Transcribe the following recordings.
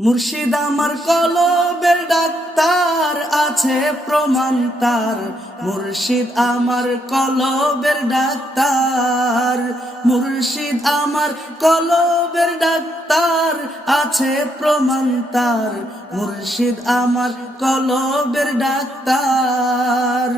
মুর্শিদ আমার কলবের ডাক্তার আছে প্রমাণ তার। মুর্শিদ আমার কলবের ডাক্তার, মুর্শিদ আমার কলবের ডাক্তার আছে প্রমাণ তার। মুর্শিদ আমার কলবের ডাক্তার।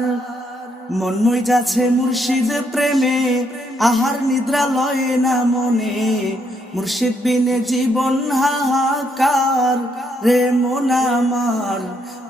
মনময় যাচ্ছে মুর্শিদ প্রেমে, আহার নিদ্রা লয় না মনে। মুর্শিদ বিনে জীবন হাহাকার। রে মন আমার,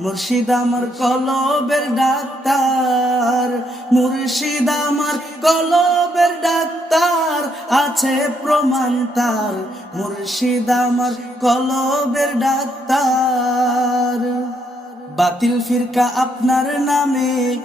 মুর্শিদ আমার কলবের ডাক্তার। মুর্শিদ আমার কলবের ডাক্তার, আছে প্রমাণ তার। মুর্শিদ আমার কলবের ডাক্তার। বাতিল ফিরকা আপনার নামে,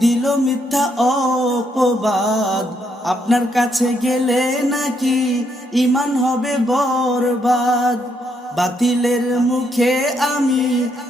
দিল মিথ্যা অপবাদ। আপনার কাছে গেলে নাকি ইমান হবে বরবাদ? বাতিলের মুখে আমি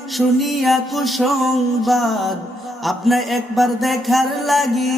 শুনিয়া কুসংবাদ। আপনার একবার দেখার লাগি,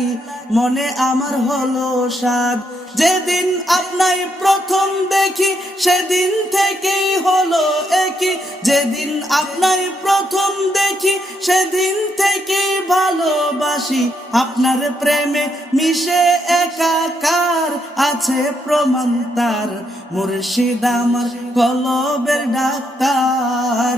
মনে আমার হলো সাদ যেদিন আপনাই প্রথম দেখি, সেদিন থেকেই হলো একই। যেদিন আপনাই প্রথম দেখি, সেদিন থেকেই ভালোবাসি, আপনার প্রেমে মিশে একাকার আছে প্রমাণ তার। মুর্শিদ আমার কলবের ডাক্তার,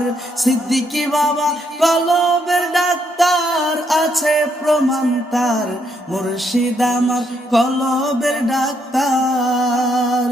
সিদ্দিকি বাবা কলবের ডাক্তার আছে প্রমাণ তার। মুর্শিদ আমার কলবের ডাক্তার।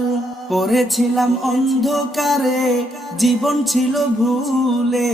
পড়েছিলাম অন্ধকারে, জীবন ছিল ভুলে।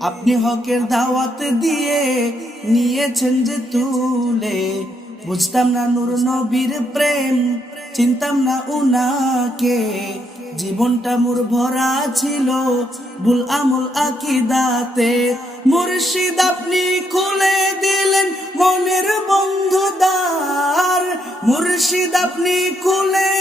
আপনি হকের দাওয়াত দিয়ে নিয়েছেন যে তুলে। বুঝতাম না নূর নবীর প্রেম, চিনতাম না উনাকে। জীবনটা মোর ভরা ছিল, ভুল আমল আকিদাতে। মুর্শিদ আপনি খুলে দিলেন মনের বন্ধু দ্বার। মুর্শিদ আপনি খুলে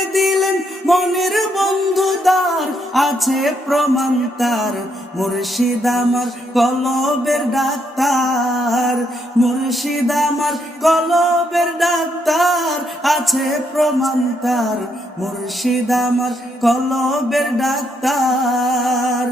মনের বন্ধু দ্বার আছে প্রমাণ তার। মুর্শিদ আমার কলবের ডাক্তার। মুর্শিদ আমার কলবের ডাক্তার আছে প্রমাণ তার। মুর্শিদ আমার কলবের ডাক্তার।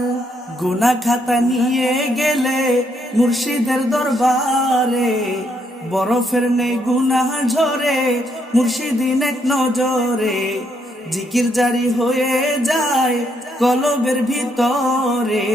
গুনা খাতা নিয়ে গেলে মুর্শিদের দরবারে, বরফের নেই গুনা ঝরে, মুর্শিদিন এক নজরে। জিকির জারি হয়ে যায় কলবের ভিতরে।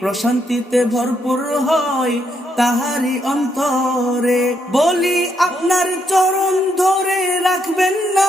প্রশান্তিতে ভরপুর হয় তাহারি অন্তরে। বলি, আপনার চরণ ধরে রাখবেন না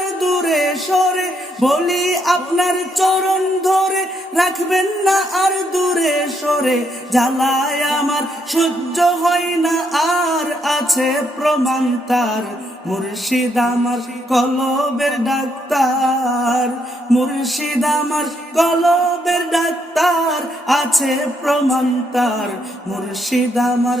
সরে বলি আপনার চরণ ধরে রাখবেন না আর দূরে সরে। জ্বালায় আমার সহ্য হয় না আর আছে প্রমাণ তার। মুর্শিদ আমার কলবের ডাক্তার, মুর্শিদ আমার কলবের ডাক্তার, আছে প্রমাণ তার। মুর্শিদ আমার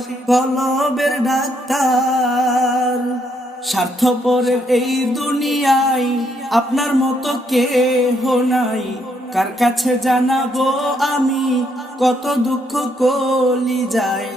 কলবের ডাক্তার। স্বার্থপরের এই দুনিয়ায় আপনার মতো কেহ নাই। কার কাছে জানাব আমি কত দুঃখ কলি যায়।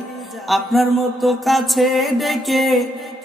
আপনার মতো কাছে ডেকে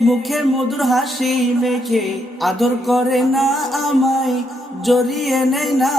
মুখে মধুর হাসি মেখে আদর করে না আমায়, জড়িয়ে নেই না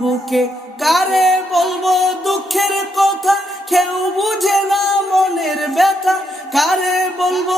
বুকে। কারে বলব দুঃখের কথা? কেউ বুঝে না মনের ব্যথা। কারে বলব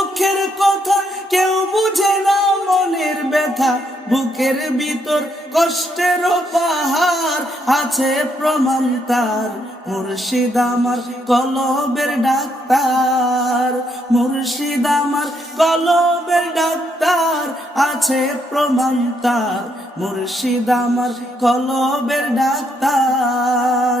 বুকের ভিতর কষ্টের পাহাড় আছে প্রমাণ তার। মুর্শিদ আমার কলবের ডাক্তার, মুর্শিদ আমার কলবের ডাক্তার আছে প্রমাণ তার। মুর্শিদ আমার কলবের ডাক্তার,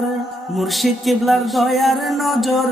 মুর্শিদ কিবলার দয়ার নজর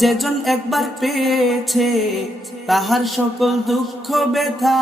যেজন একবার পেয়েছে, তাহার সকল দুঃখ, ব্যথা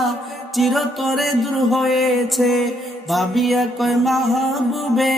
চিরতরে দূর হয়েছে। ভাবিয়া কয়, মাহবুবে,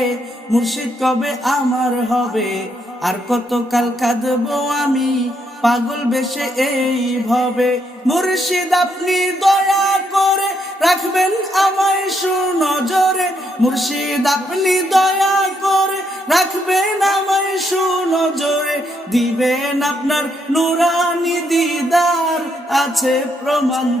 মুর্শিদ কবে আমার হবে? আর কত কাল কাঁদবো আমি, পাগল বেশে এই ভবে। মুর্শিদ, আপনি দয়া করে রাখবেন আমায় সুনজরে। মুর্শিদ, আপনি দয়া করে রাখবেন আমায় সুনজরে। দিবেন আপনার নুরানি দিদার, আছে প্রমাণ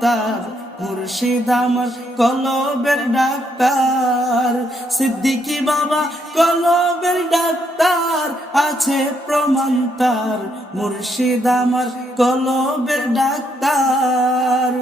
তার। মুর্শিদ আমার কলবের ডাক্তার, সিদ্দিকি বাবা কলবের ডাক্তার, আছে প্রমাণ তার। মুর্শিদ আমার কলবের ডাক্তার।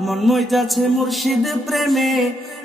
মন যাচ্ছে মুর্শিদ প্রেমে,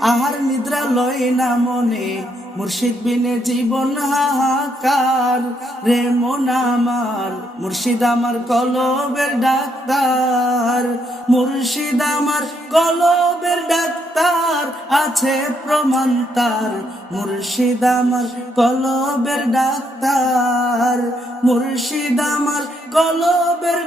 আহার নিদ্রা লয় না মনে। মুর্শিদ বিনে জীবন হাহাকার। রে মন আমার, মুর্শিদ আমার কলবের ডাক্তার। মুর্শিদ আমার কলবের ডাক্তার, আছে প্রমাণ তার। মুর্শিদ আমার কলবের ডাক্তার, মুর্শিদ আমার কলবের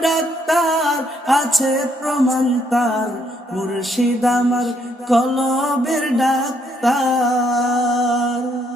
ডাক্তার। আছে প্রমাণ তার। মুর্শিদ আমার কলবের ডাক্তার।